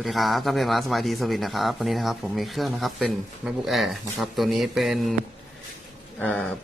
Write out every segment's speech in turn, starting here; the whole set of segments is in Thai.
สวัสดีครับท่านเป็นร้านสบายดีสวิตนะครับวันนี้นะครับผมมีเครื่องนะครับเป็น macbook air นะครับ ตัวนี้เป็น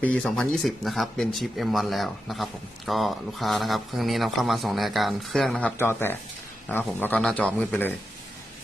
ปี 2020 นะครับ เป็นชิป M1 แล้วนะครับผม ก็ลูกค้านะครับ เครื่องนี้นำเข้ามาส่งในอาการเครื่องนะครับ จอแตกนะครับผมแล้วก็หน้าจอมืดไปเลย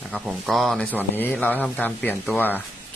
นะครับผมก็ในส่วนนี้เราได้ทำการเปลี่ยนตัว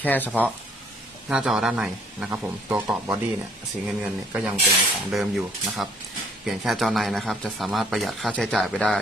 แค่เฉพาะหน้าจอด้านในนะครับผมตัวกรอบบอดี้เนี่ยสีเงินเงินเนี่ยก็ยังเป็นของเดิมอยู่นะครับ เปลี่ยนแค่จอในนะครับ จะสามารถประหยัดค่าใช้จ่ายไปได้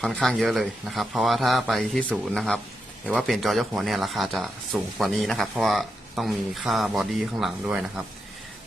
ค่อนข้างเยอะเลยนะครับ เพราะว่าถ้าไปที่ศูนย์นะครับหรือว่าเปลี่ยนจอยกหัวเนี่ยราคาจะสูงกว่านี้นะครับ เพราะว่าต้องมีค่าบอดี้ข้างหลังด้วยนะครับ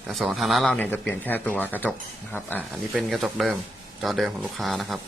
แต่ส่วนทางร้านเราเนี่ยจะเปลี่ยนแค่ตัวกระจกนะครับอ่าอันนี้เป็นกระจกเดิมจอเดิมของลูกค้านะครับ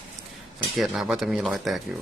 สังเกตนะครับว่าจะมีรอยแตกอยู่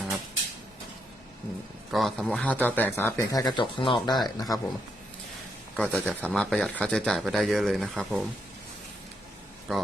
นะครับก็สมมติถ้าจอแตกสามารถเปลี่ยนแค่กระจกข้างนอกได้นะครับ ผม ก็จะจะสามารถประหยัดค่าใช้จ่ายไปได้เยอะเลยนะครับ ผม ก็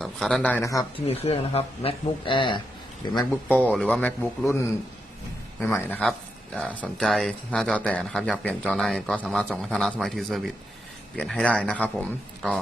สำหรับลูกค้าด้านใดนะครับ ที่มีเครื่องนะครับ macbook air หรือ macbook pro หรือว่า macbook รุ่นใหม่ๆนะครับสนใจหน้าจอแตกนะครับ อยากเปลี่ยนจอในก็สามารถส่งให้ทางร้านสมัยทีเซอร์วิสเปลี่ยนให้ได้นะครับผมก็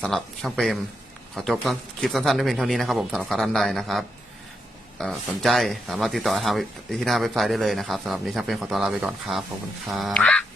สำหรับช่างเปรมขอจบคลิปสั้นๆด้วยเพียงเท่านี้นะครับผมสำหรับลูกค้านใดนะครับสนใจสามารถติดต่อทางที่หน้าเว็บไซต์ได้เลยนะครับสำหรับนี้ช่างเปรมขอตัวลาไปก่อนครับขอบคุณครับ